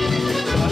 Oh,